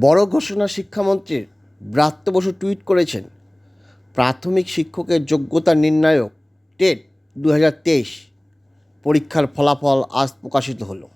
বড় ঘোষণা শিক্ষামন্ত্রীর ব্রাত্য বসু টুইট করেছেন। প্রাথমিক শিক্ষকের যোগ্যতা নির্ণায়ক টেট দু হাজার তেইশ পরীক্ষার ফলাফল আজ প্রকাশিত হলো।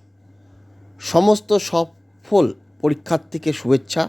সমস্ত সফল পরীক্ষার্থীকে শুভেচ্ছা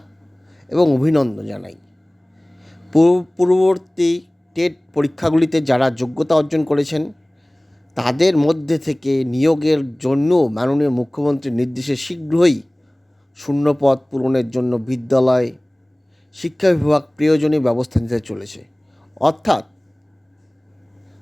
এবং অভিনন্দন জানাই। পূর্ব- পূর্ববর্তী টেট পরীক্ষাগুলিতে যারা যোগ্যতা অর্জন করেছেন, তাদের মধ্যে থেকে নিয়োগের জন্য মাননীয় মুখ্যমন্ত্রীর নির্দেশে শীঘ্রই শূন্যপদ পূরণের জন্য বিদ্যালয় শিক্ষা বিভাগ প্রয়োজনীয় ব্যবস্থা নিতে চলেছে। অর্থাৎ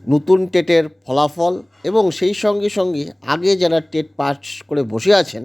নতুন টেটের ফলাফল এবং সেই সঙ্গে সঙ্গে আগে যারা টেট পাস করে বসে আছেন,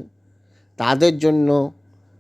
তাদের জন্য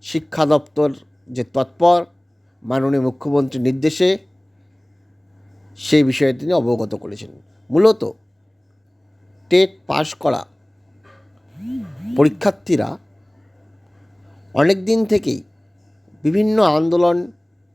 শিক্ষা দপ্তর যে তৎপর মাননীয় মুখ্যমন্ত্রীর নির্দেশে সেই বিষয়ে তিনি অবগত করেছেন। মূলত টেট পাস করা পরীক্ষার্থীরা অনেক দিন থেকেই বিভিন্ন আন্দোলন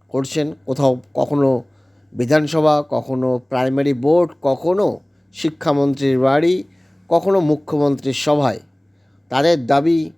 করছেন কোথাও কখনো বিধানসভা, কখনো প্রাইমারি বোর্ড কখনো শিক্ষামন্ত্রীর বাড়ি, কখনো মুখ্যমন্ত্রীর সভায়। তাদের দাবি,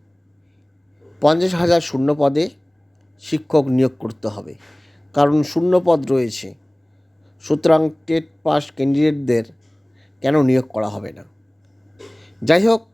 পঞ্চাশ হাজার শূন্য পদে শিক্ষক নিয়োগ করতে হবে। কারণ শূন্য পদ রয়েছে। সুতরাং টেট পাস ক্যান্ডিডেটদের কেন নিয়োগ করা হবে না? যাই হোক,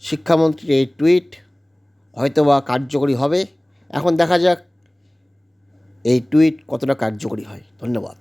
শিক্ষামন্ত্রীর এই টুইট হয়তোবা কার্যকরী হবে। এখন দেখা যাক এই টুইট কতটা কার্যকরী হয়। ধন্যবাদ।